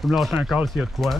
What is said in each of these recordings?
Peux me lâcher un call s'il y a de quoi.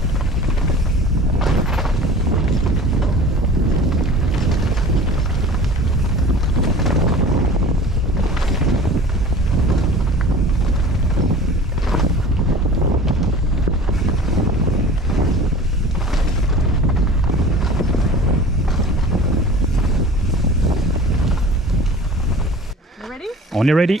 on you ready?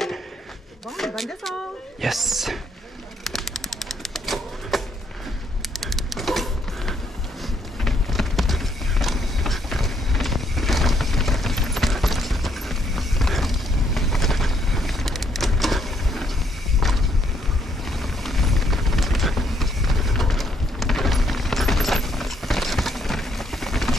Yes.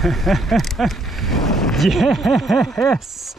Yes!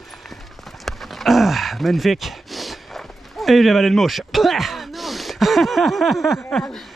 Ah, magnifique. Et j'ai avalé une mouche. Ah non!